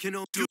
Can only do.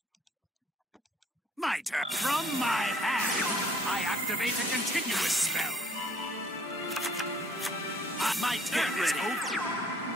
My turn. From my hand, I activate a continuous spell. Uh, my turn Get is over.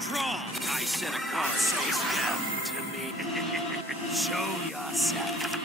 Draw. I set a card face down. To me. Show yourself.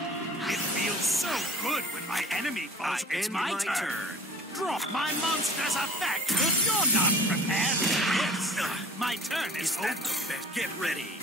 It feels so good when my enemy I falls. it's end my, my turn. turn. Drop my monster's effect. If you're not prepared for this, my turn is Is over. Get ready.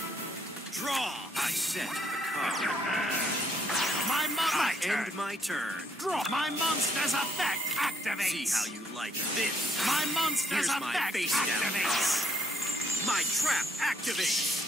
Draw. I set. My, my turn. end my turn. Drop my monster's effect activates. See how you like this. My monster's Here's my effect face down activates. My trap activates.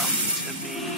Come to me.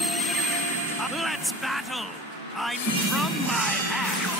Uh, let's battle. I'm from my hand.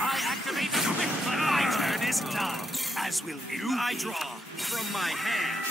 I activate quick but my ah. turn is done. As will you. I draw from my hand.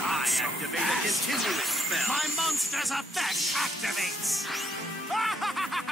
I activate a continuous spell. My monster's effect activates.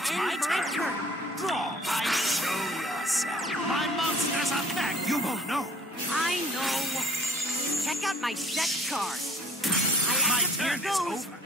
It's my my turn. turn. Draw. I show yourself. My monster's effect. You won't know. I know. Check out my set card. I My turn here is goes. over.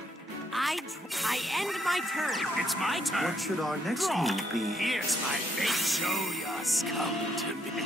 I, I end my turn. It's my turn. What should our next Draw. move be? Here's my fate. Show yours. Come to me.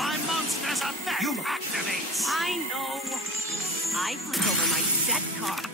my monster's effect activates. I know. I flip over my set card.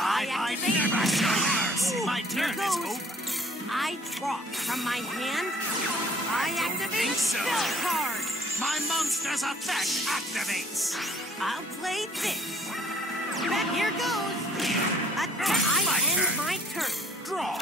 I, I activate never my show mercy. My turn is over. I draw from my hand. I, don't activate a so. spell card. My monster's effect activates. I'll play this. Back here goes. Attack. Ah, I My end turn. my turn. Draw.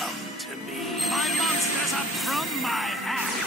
Come to me. My monsters are from my hand.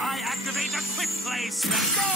I activate a quick play spell. Go!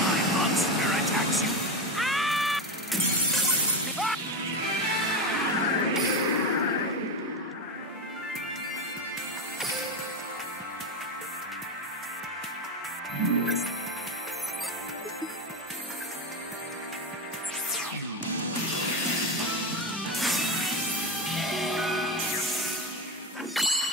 My monster attacks you.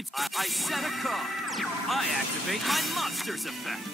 It's. I, I set a card. I activate my monster's effect.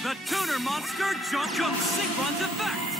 The tuner monster jump Junk Synchron's effect.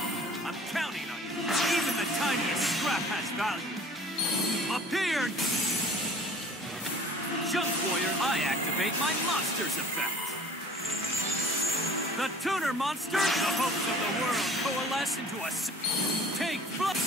I'm counting on you. Even the tiniest scrap has value. Appeared. Junk Warrior. I activate my monster's effect. The tuner monster, the hopes of the world coalesce into a... take flight.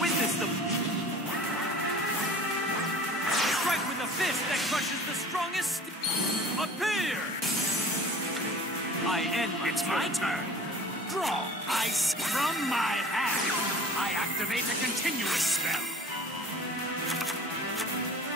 Witness the strike with a fist that crushes the strongest. Appear. I end my It's my turn. Draw. I s- from my hand. I activate a continuous spell.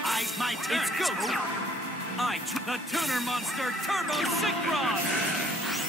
I my turn It's is go over. I the tuner monster turbo synchron.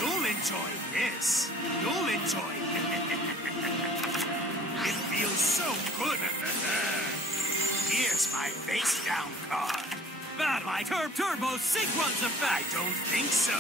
You'll enjoy this. You'll enjoy it. feels so good. Here's my face down card. Battle Tur- turbo synchron's I effect. don't think so.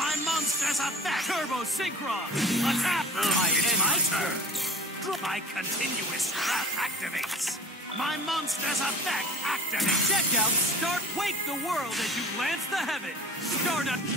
My monster's effect. Turbo synchron. Attack! I it's end my my turn. My continuous trap activates. My monster's effect activates. Check out Start Wake the World as you lance the heaven. Stardust.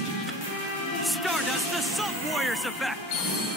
Stardust the Sub Warriors effect.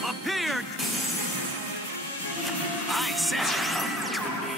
Appeared. I said, come to me.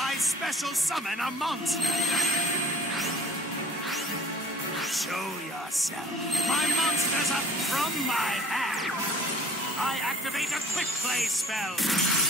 I special summon a monster. Show yourself. My monsters are from my hand. I activate a quick play spell.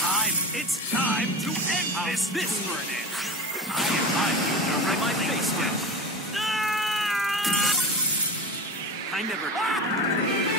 Time. It's time to end How's this. this for an answer? I invite you Don't my directly. face down. Ah! I never. Stu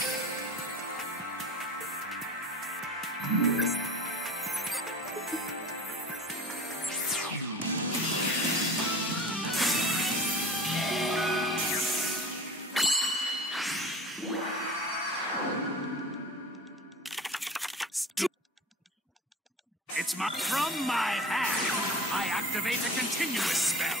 it's my from my hand. I activate a continuous spell.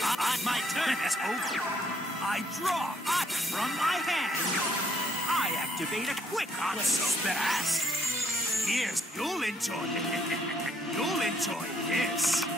Uh, my turn is over. I draw. I, from my hand. I activate a quick Not so fast. Here's you'll enjoy. you'll enjoy this.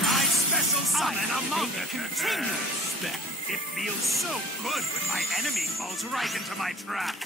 I special summon a monkey. Continuous spell. It feels so good when my enemy falls right into my trap.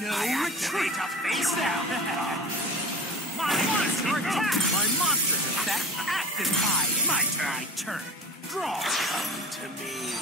No I retreat. Face down. my monster attack. My monster's effect active. My turn. My turn. Draw. Come to me.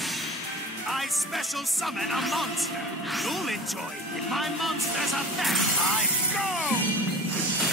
I special summon a monster. You'll enjoy it. My monster's effect. I go.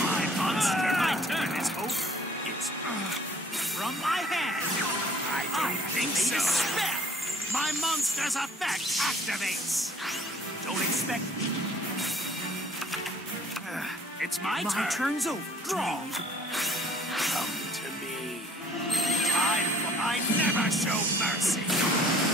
My monster. Uh, my turn is over. It's uh, from my hand. I I think so. Spell. My monster's effect activates. Don't expect it's my, my turn. My turn's over. Draw. Come to me. Time for I never show mercy.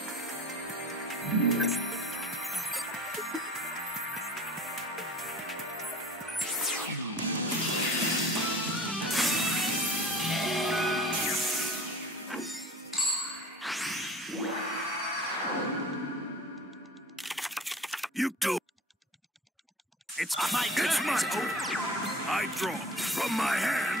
Draw from my hand.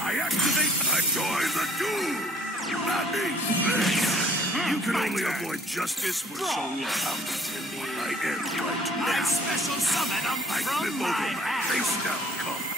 I activate. I join the duel. Not me. You can my only turn. avoid justice for draw. so long. Come to me. I am right now. I special summon them I from flip my over my face down. Come.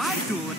My duel.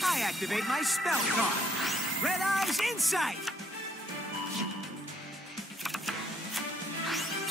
I activate my spell card. Red Eye's Insight.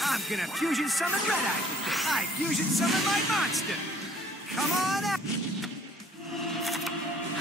I'm gonna fusion summon Red Eyes with this. I fusion summon my monster. Come on out.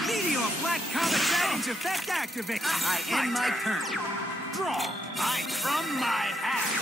Meteor Black Comet Dragon's effect activate. I end my turn. Draw. I from my hand.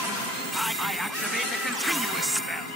I, I activate a continuous spell.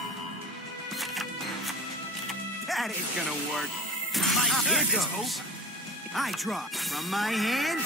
That ain't gonna work. My ah, turn is over. I draw. From my hand,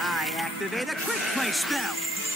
I activate a quick play spell.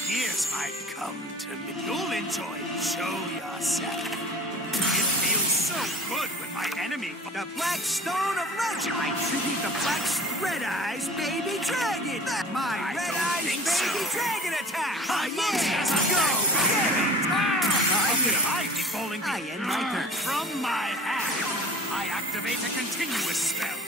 Years might come to me. You'll enjoy. Show yourself. So good when my enemy... The Black Stone of Legend. I tribute the Black Red Eyes Baby Dragon. My I Red Eyes Baby so. Dragon attack. Oh, yeah. Go. Get it. Ah. How could I be falling... I my turn. From my hand, I activate a continuous spell.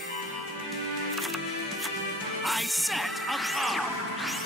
I set a card.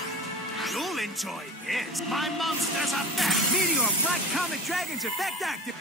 You'll enjoy this. My monster's effect. Meteor Black Comet Dragon's effect active.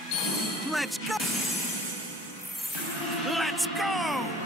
Let's go. Let's go.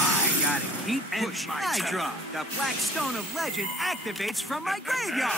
I gotta keep pushing. I draw. The Black Stone of Legend activates from my graveyard.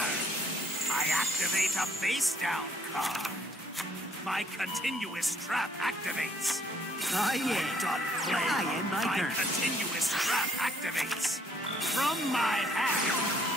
I activate a face down card. My continuous trap activates. Ah, oh. I'm done playing. I end ah, my, my turn. continuous trap activates. From my hand,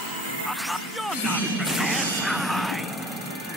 you're not prepared for I.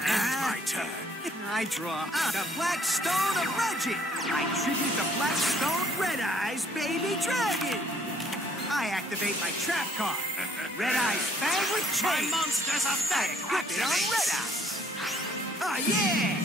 It's my turn. I draw the Black Stone of Legend. I tribute the Black Stone Red Eyes Baby Dragon. I activate my trap card. Red Eyes Fang with Chain. My monster's effect it on Red Eyes. Oh, yeah!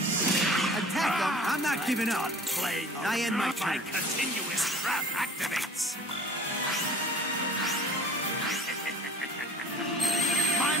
Attack them. I'm not giving up. Playing I end my turn. My continuous trap activates.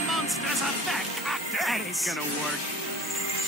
Monster's effect activates. That ain't gonna work.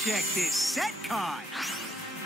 Check this set card.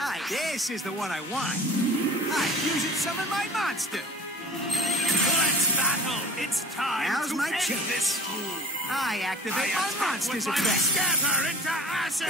Aye, this is the one I want. I fusion summon my monster. Let's battle! It's time Now's to my end chance. this fool! I activate I my monster's with my effect. scatter into ashes!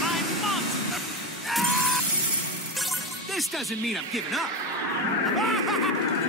My monster! This doesn't mean I'm giving up.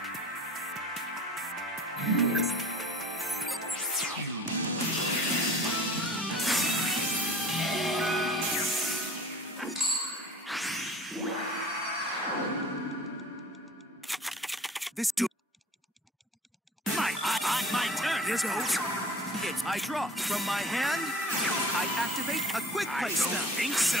quick I don't spell. think so.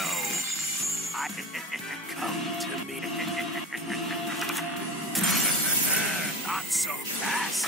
I come to me. Not so fast.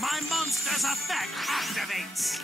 My monster's effect activates.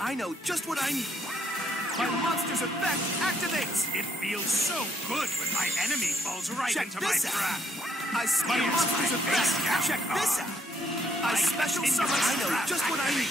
I know just what I need. My monster's effect activates. It feels so good when my enemy falls right Check into my trap. I my monster's effect. Check this out. I My special summon. I know just what I need.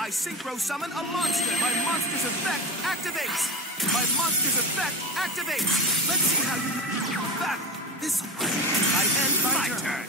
Activates. I synchro summon a monster. My monster's effect activates. My monster's effect activates. Let's see how you battle. This. I end my, My turn. turn.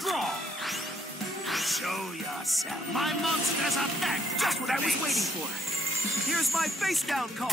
Draw. Show yourself. My monster's effect. Just what I was waiting for. Here's my face down card.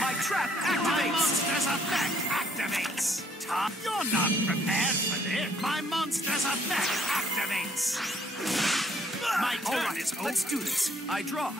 My trap activates. My monster's effect activates. Top, you're not prepared for this. My monster's effect activates. My turn right, is over. let's do this. I draw.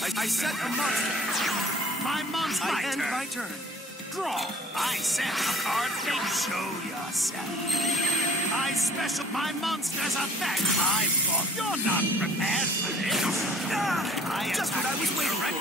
I, I set a monster. My monster. I my end turn. my turn. Draw. I set a card. Then show yourself. I special. My monster's effect. I thought you're not prepared for this. Ah, I Just what I was waiting for.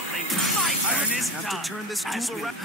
My turn is have done. to turn this As duel around.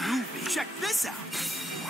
Check this out.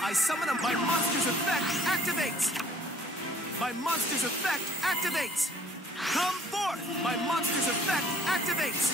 I summon a my monster's effect activates. My monster's effect activates. Come forth. My monster's effect activates.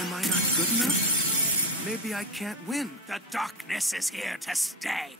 Am I not good enough? Maybe I can't win. The darkness is here to stay.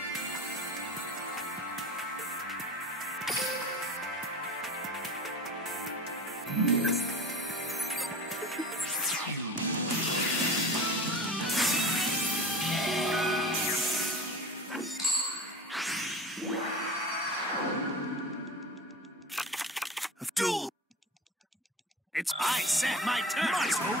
It's I set my turn. My over.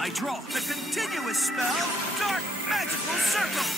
I draw the continuous spell, Dark Magical Circle.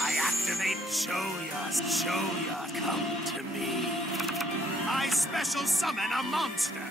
I activate Show Ya. Show Ya. Come to me. I special summon a monster.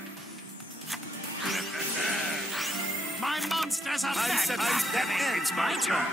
my monster's effect set- I- that activates. ends It's my my turn.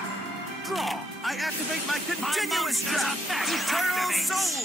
Draw. I activate my continuous monster's effect Eternal activates. Soul.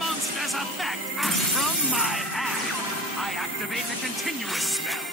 My monster's effect from my hand. I activate a continuous spell.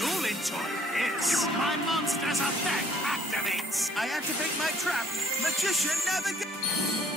You'll enjoy this. My monster's effect activates. I activate my trap, Magician Navigation.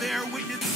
There, witness.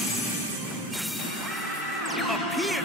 Appear.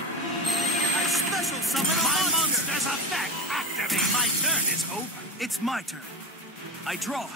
I special summon a My monster. monster's effect activates. My turn is over. It's my turn. I draw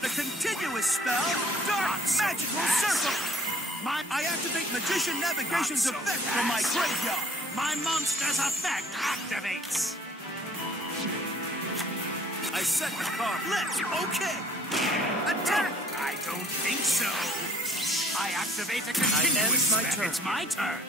the continuous spell, Dark Not Magical fast. Circle. My, I activate Magician Navigation's so effect from my graveyard. my monster's effect activates. I set the card. Let's okay. Attack. I don't think so. I activate a continuous my turn. It's my turn.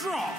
Draw.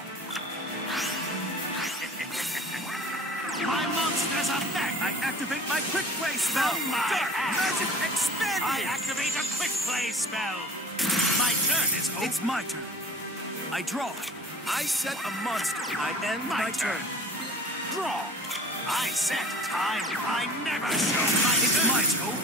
my monster's effect. I activate my quick play spell, From my Dark. Magic Expanded. I activate a quick play spell. My turn is over. It's my turn. I draw. I set a monster. I end my, My turn. turn. Draw. I set time. I never show my It's turn. my turn.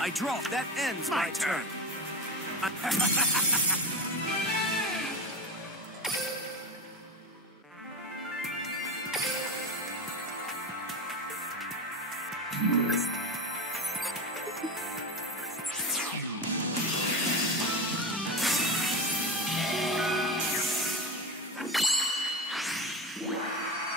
I draw. That ends My my, turn. turn. My turn.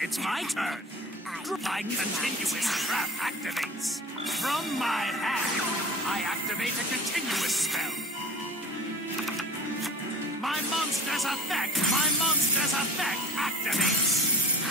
It's my turn. I My continuous trap activates. From my hand, I activate a continuous spell. My monster's effect, my monster's effect activates.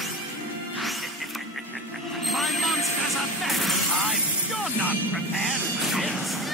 my monster's effect. I'm. You're not prepared for this.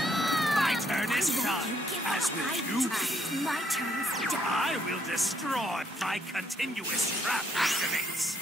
My turn is done, as will I you turn. be. My turn's done. I will destroy my continuous trap activates.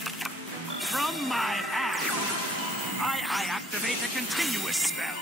From my hand, I, I activate a continuous spell.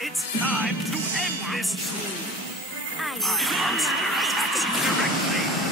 It's time to end this. I My monster attacks you directly.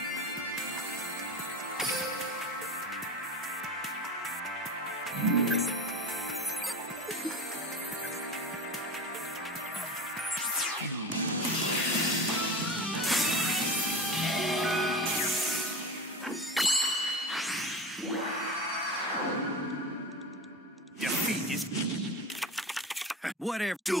Whatever. Do.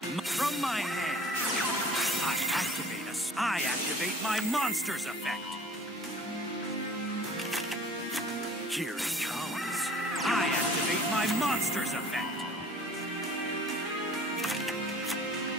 From my hand, I activate a. I activate my monster's effect. Here it comes. I activate my monster's effect.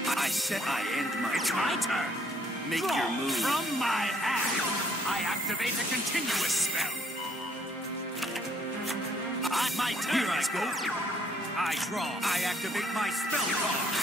I set. I end my It's turn. my turn. Make Draw. your move. From my hand, I activate a continuous spell. I, my turn Here I go. I draw. I activate my spell card.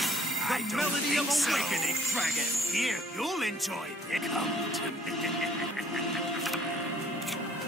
The I melody of think so. awakening dragon. Here, you'll enjoy it. Come to me.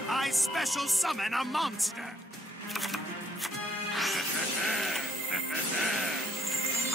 I special summon a monster.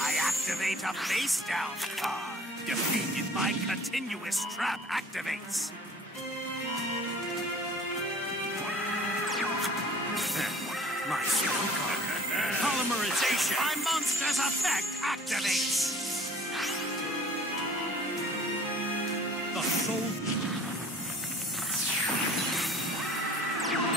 I activate a face down card. Defeated my continuous trap activates. My spell card. Polymerization. My monster's effect activates. The soul.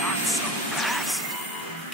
Not so fast.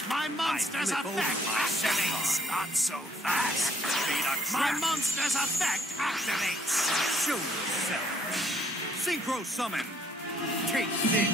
My monster's effect activates. Not so fast. My monster's effect activates. Show yourself. Synchro summon. Take this.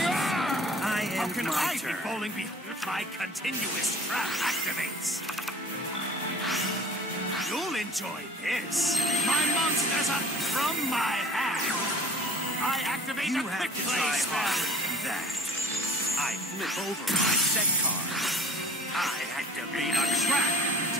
Ah! How can I turn. be falling behind? My continuous trap activates. You'll enjoy this. My monsters are from my hand. I activate You a have quick to play spell. that. I flip over my set card. I activate a trap.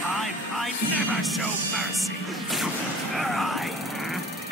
Time I never show mercy. I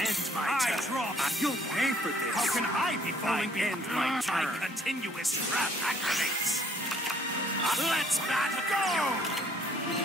end my I turn. draw. You'll pay for this. How can I be falling I end my behind? My continuous trap activates. Ah. Let's battle. Go!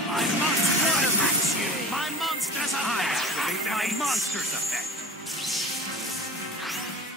My monster attacks you. My monster's I effect activate my monster's effect.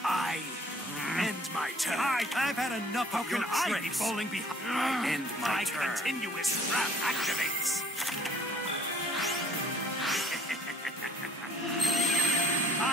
I end my turn. I, I've had enough How of your can I be falling behind? I end my My turn. continuous trap activates.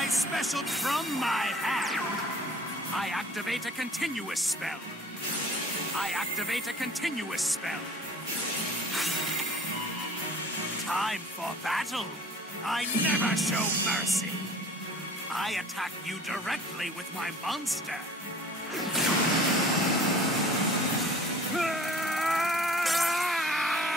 I special from my hand. I activate a continuous spell. I activate a continuous spell. Time for battle. I never show mercy. I attack you directly with my monster.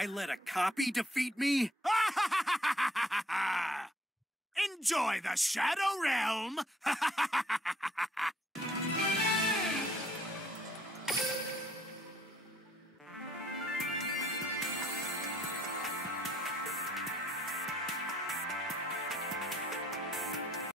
I let a copy defeat me? Enjoy the Shadow Realm!